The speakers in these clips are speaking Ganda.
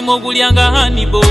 omuzimu ogulya nga hanibo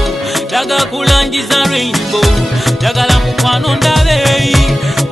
dagala kulangiza rainbow dagala mukwano ndabeeyi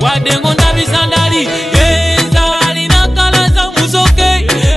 wadde ng'ondabiza ndali ezalina kala za musoke.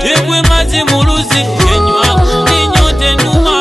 Yegwe mazi mu luzi enywakubinyotenuma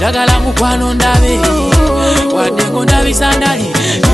dagala mukwano ndabeeyi wadde ng'ondabiza ndali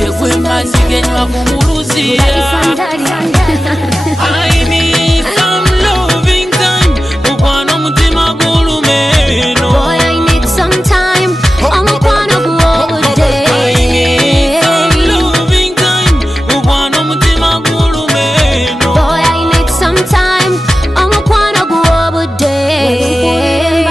yegwe mazi genywa ku muluzi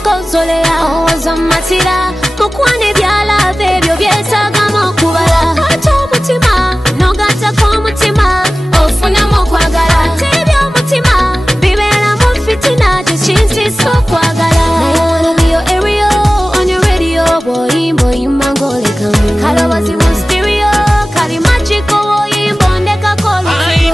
ndikuzolea oza matira mukwane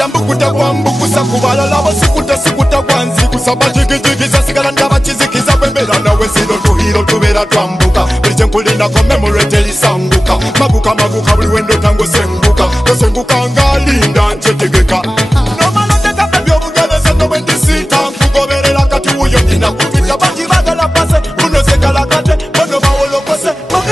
sikuta mbukuta kwa mbukusa kubalala basikuta sikuta kwa nzikusa bajigijigiza sigala ndabakizikiza bwembera nawe zino tuhiro tubeera twambuka. Buli kyenkulinako memorete lisanguka maguka maguka buli wendo tangose